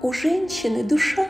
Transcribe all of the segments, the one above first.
У женщины душа,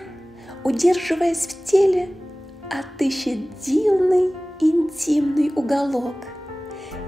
удерживаясь в теле, отыщет дивный интимный уголок.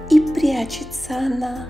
И прячется она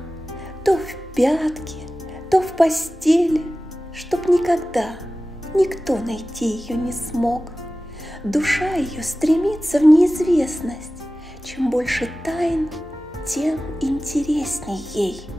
то в пятке, то в постели, чтоб никогда никто найти ее не смог. Душа ее стремится в неизвестность. Чем больше тайн, тем интересней ей.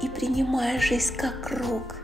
И принимая жизнь как рок,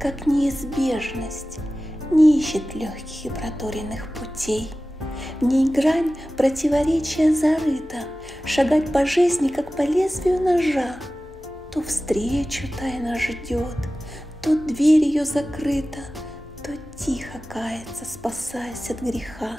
как неизбежность, не ищет легких и проторенных путей. В ней грань противоречия зарыта, шагать по жизни, как по лезвию ножа. То встречу тайно ждет, то дверь ее закрыта, то тихо кается, спасаясь от греха.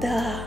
Да,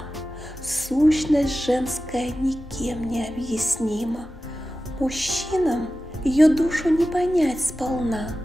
сущность женская никем не объяснима. Мужчинам ее душу не понять сполна.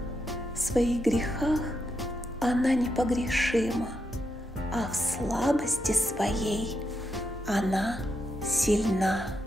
В своих грехах она непогрешима, а в слабости своей она сильна.